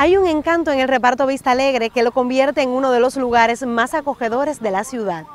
Hay un encanto en el reparto Vista Alegre que lo convierte en uno de los lugares más acogedores de la ciudad.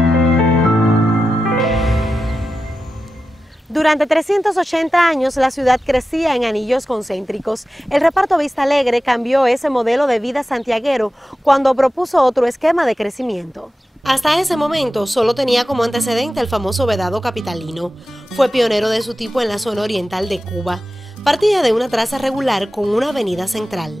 Durante 380 años la ciudad crecía en anillos concéntricos. El reparto Vista Alegre cambió ese modelo de vida santiaguero cuando propuso otro esquema de crecimiento. Hasta ese momento solo tenía como antecedente el famoso vedado capitalino. Fue pionero de su tipo en la zona oriental de Cuba. Partía de una traza regular con una avenida central.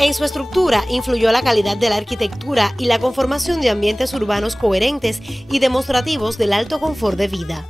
En su estructura influyó la calidad de la arquitectura y la conformación de ambientes urbanos coherentes y demostrativos del alto confort de vida.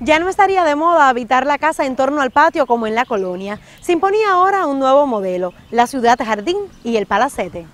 Ya no estaría de moda habitar la casa en torno al patio como en la colonia. Se imponía ahora un nuevo modelo, la ciudad jardín y el palacete.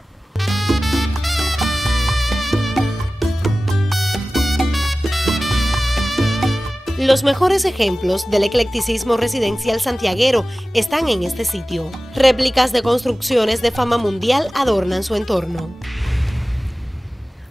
Los mejores ejemplos del eclecticismo residencial santiaguero están en este sitio. Réplicas de construcciones de fama mundial adornan su entorno.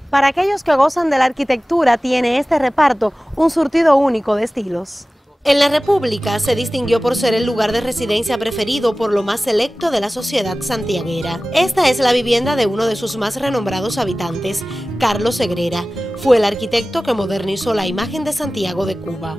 Para aquellos que gozan de la arquitectura, tiene este reparto un surtido único de estilos. En la República se distinguió por ser el lugar de residencia preferido por lo más selecto de la sociedad santiaguera. Esta es la vivienda de uno de sus más renombrados habitantes, Carlos Segrera. Fue el arquitecto que modernizó la imagen de Santiago de Cuba.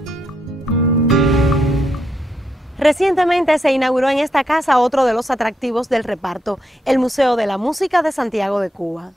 Recientemente se inauguró en esta casa otro de los atractivos del reparto, el Museo de la Música de Santiago de Cuba.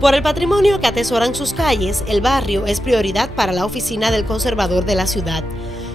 Por el patrimonio que atesoran sus calles, el barrio es prioridad para la oficina del conservador de la ciudad.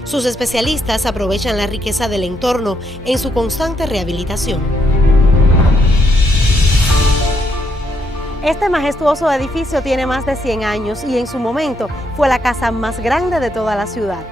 Sus especialistas aprovechan la riqueza del entorno en su constante rehabilitación. Este majestuoso edificio tiene más de 100 años y en su momento fue la casa más grande de toda la ciudad.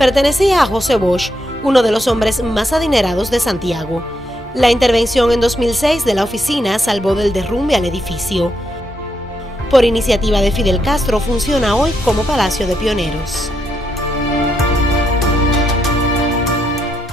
Pertenecía a José Bosch, uno de los hombres más adinerados de Santiago. La intervención en 2006 de la oficina salvó del derrumbe al edificio por iniciativa de Fidel Castro, funciona hoy como Palacio de Pioneros.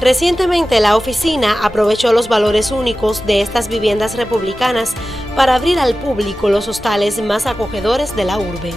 Recientemente la oficina aprovechó los valores únicos de estas viviendas republicanas para abrir al público los hostales más acogedores de la urbe.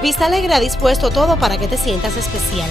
Vista Alegre ha dispuesto todo para que te sientas especial.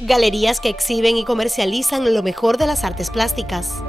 Galerías que exhiben y comercializan lo mejor de las artes plásticas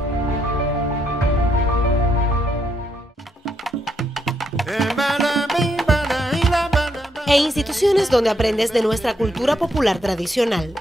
e instituciones donde aprendes de nuestra cultura popular tradicional.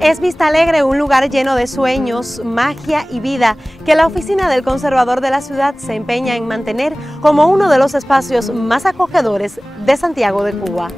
Es Vista Alegre un lugar lleno de sueños, magia y vida que la oficina del conservador de la ciudad se empeña en mantener como uno de los espacios más acogedores de Santiago de Cuba.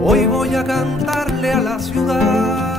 Hoy voy a cantarle a la ciudad,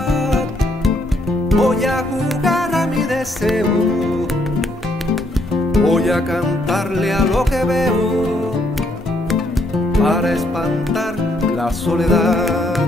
voy a jugar a mi deseo, voy a cantarle a lo que veo para espantar la soledad.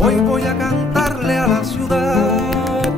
Hoy voy a cantarle a la ciudad,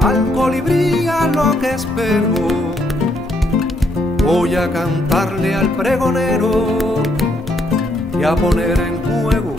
al colibrí a lo que espero, voy a cantarle al pregonero y a poner en juego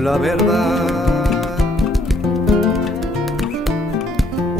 la verdad.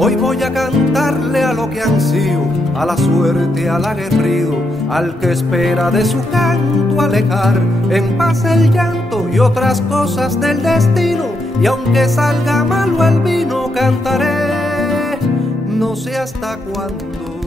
Hoy voy a cantarle a lo que han sido, a la suerte, al aguerrido, al que espera de su canto alejar en paz el llanto y otras cosas del destino. Y aunque salga malo el vino, cantaré, no sé hasta cuándo